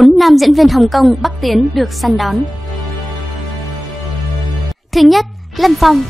4 nam diễn viên Hồng Kông Bắc Tiến được săn đón. Thứ nhất, Lâm Phong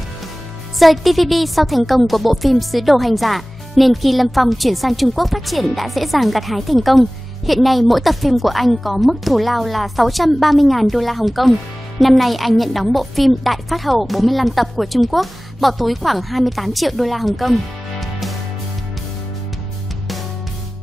Rời TVB sau thành công của bộ phim Sứ đồ hành giả, nên khi Lâm Phong chuyển sang Trung Quốc phát triển đã dễ dàng gặt hái thành công. Hiện nay mỗi tập phim của anh có mức thù lao là 630.000 đô la Hồng Kông. Năm nay anh nhận đóng bộ phim Đại Phát Hầu 45 tập của Trung Quốc, bỏ túi khoảng 28 triệu đô la Hồng Kông.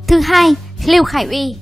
Thứ hai, Lưu Khải Uy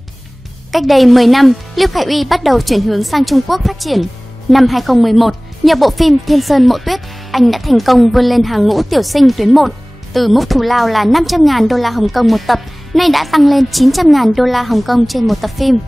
Cách đây 10 năm, Lưu Khải Uy bắt đầu chuyển hướng sang Trung Quốc phát triển. Năm 2011, nhờ bộ phim Thiên Sơn Mộ Tuyết, anh đã thành công vươn lên hàng ngũ tiểu sinh tuyến 1. Từ mức thù lao là 500.000 đô la Hồng Kông một tập, nay đã tăng lên 900.000 đô la Hồng Kông trên một tập phim.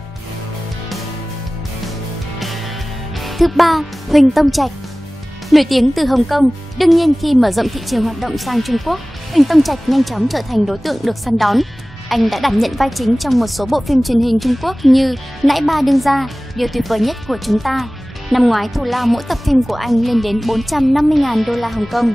Thứ ba, Huỳnh Tông Trạch Nổi tiếng từ Hồng Kông, đương nhiên khi mở rộng thị trường hoạt động sang Trung Quốc, Huỳnh Tông Trạch nhanh chóng trở thành đối tượng được săn đón. Anh đã đảm nhận vai chính trong một số bộ phim truyền hình Trung Quốc như Nãy ba đương gia, Điều tuyệt vời nhất của chúng ta. Năm ngoái thù lao mỗi tập phim của anh lên đến 450.000 đô la Hồng Kông.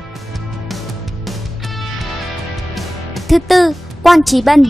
Thứ tư, Quan Trí Bân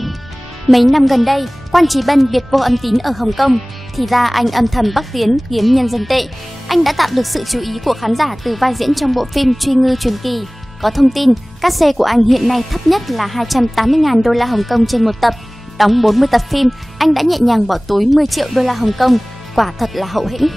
Mấy năm gần đây, Quan Trí Bân biệt vô âm tín ở Hồng Kông, thì ra anh âm thầm bắc tiến kiếm nhân dân tệ. Anh đã tạo được sự chú ý của khán giả từ vai diễn trong bộ phim Truy ngư truyền kỳ. Có thông tin, các xe của anh hiện nay thấp nhất là 280.000 đô la Hồng Kông trên một tập. Đóng 40 tập phim, anh đã nhẹ nhàng bỏ túi 10 triệu đô la Hồng Kông. Quả thật là hậu hĩnh.